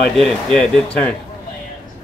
Oh, I didn't. Yeah, it did turn.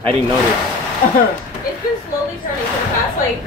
I didn't notice. It's been slowly turning for the past like.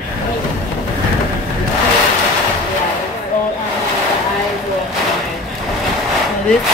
Oh, eyes will This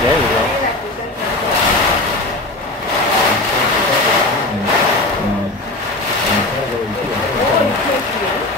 There you go.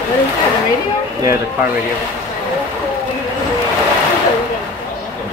What is that, a radio? Yeah, the car radio.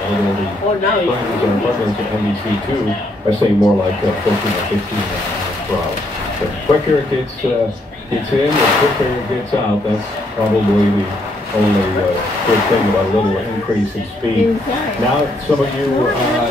Oh, now you. Apartments at NBC2 are saying more like uh, 14 or 15 miles per hour. The quicker it gets, uh, gets in, the quicker it gets out. That's probably the only uh, good thing about a little increase in speed. Inside. Now, some of you uh, uh,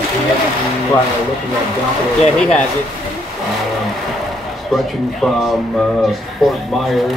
looking at Buffalo. Yeah, he has it. uh, stretching from uh, Fort Myers.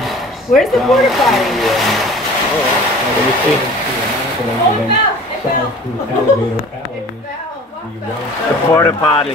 Where's the down porta to, potty? uh, Let me see. and then south to Alligator Alley. The porta potty.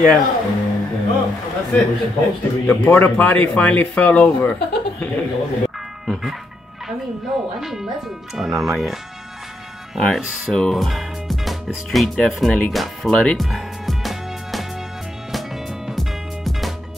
Yeah. And, uh, we were supposed to be The porta potty finally fell over. getting a little bit I mean, no, I mean Leslie. Oh, no, not yet. Alright, so the street definitely got flooded.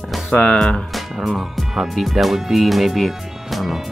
That's, uh, I don't know how deep that would be. Maybe, I don't know,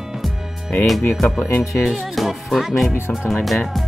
maybe a couple inches to a foot, maybe something like that.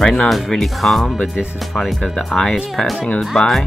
Right now it's really calm, but this is probably because the eye is passing us by.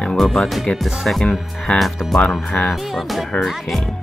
And we're about to get the second half, the bottom half of the hurricane.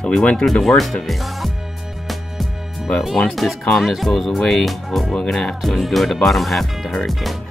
So we went through the worst of it. But once this calmness goes away, we're, gonna have to endure the bottom half of the hurricane.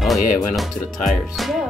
Oh yeah, it went up to the tires. Yeah,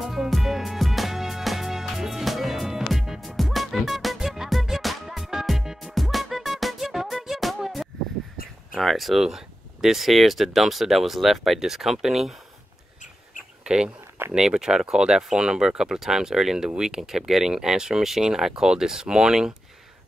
Alright, so this here is the dumpster that was left by this company. Okay, neighbor tried to call that phone number a couple of times early in the week and kept getting answering machine. I called this morning.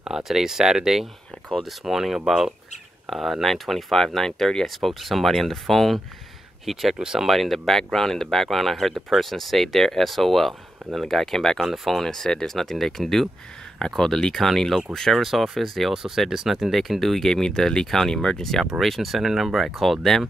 Uh, today's Saturday. I called this morning about uh, 9:25, 9:30. I spoke to somebody on the phone. He checked with somebody in the background. In the background, I heard the person say they're SOL, and then the guy came back on the phone and said there's nothing they can do. I called the Lee County local sheriff's office. They also said there's nothing they can do. He gave me the Lee County Emergency Operations Center number. I called them.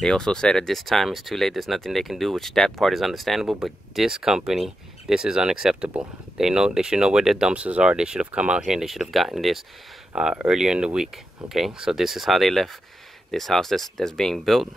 They also said at this time it's too late. There's nothing they can do, which that part is understandable. But this company, this is unacceptable. They know they should know where their dumpsters are. They should have come out here and they should have gotten this uh, earlier in the week. Okay, so this is how they left this house that's that's being built.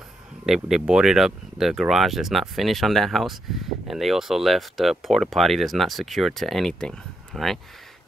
They they boarded up the garage that's not finished on that house, and they also left the porta potty that's not secured to anything. All right,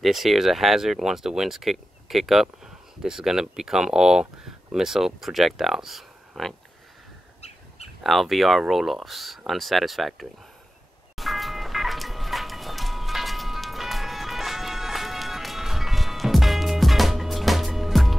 this here is a hazard. Once the winds kick kick up, this is gonna become all missile projectiles. Right. LVR roll-offs, unsatisfactory.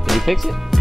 Did you fix it?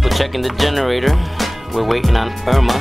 Double checking the generator. We're waiting on Irma.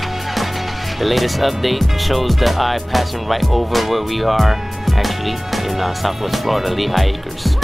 The latest update shows the eye passing right over where we are actually in uh, Southwest Florida, Lehigh Acres.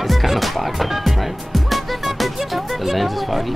It's kind of foggy, right? The lens is foggy.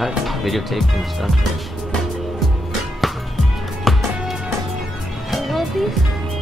And stuff.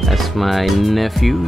That's my nephew,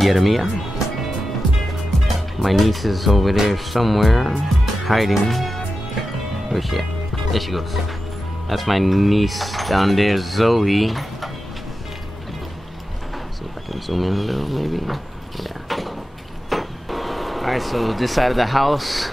Jeremiah. My niece is over there somewhere, hiding. Where's she at? There she goes. That's my niece down there, Zoe. See if I can zoom in a little, maybe. Yeah. Alright, so this side of the house,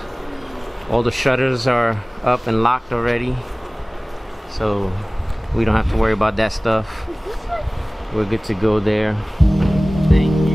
all the shutters are up and locked already. So we don't have to worry about that stuff. We're good to go there. Thank you.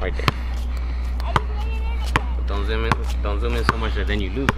Right there. But don't zoom in. Don't zoom in so much that then you lose.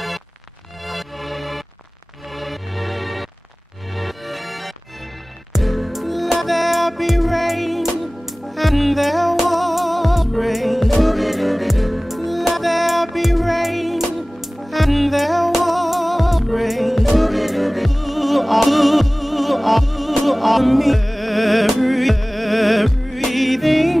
Me. Every, everything.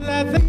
Let there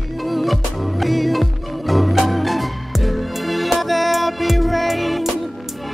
let there be rain,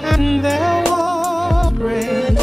and there was rain.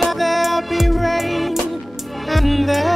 Let there be rain, and there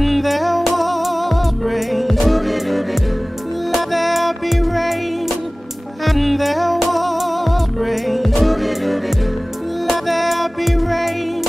and there rain. Let there be rain, and there was rain. Let there be rain,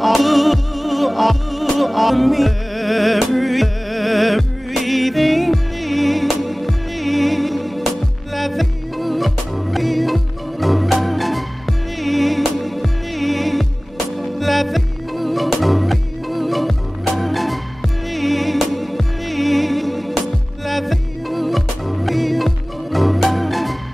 ah, ah, ah. Every,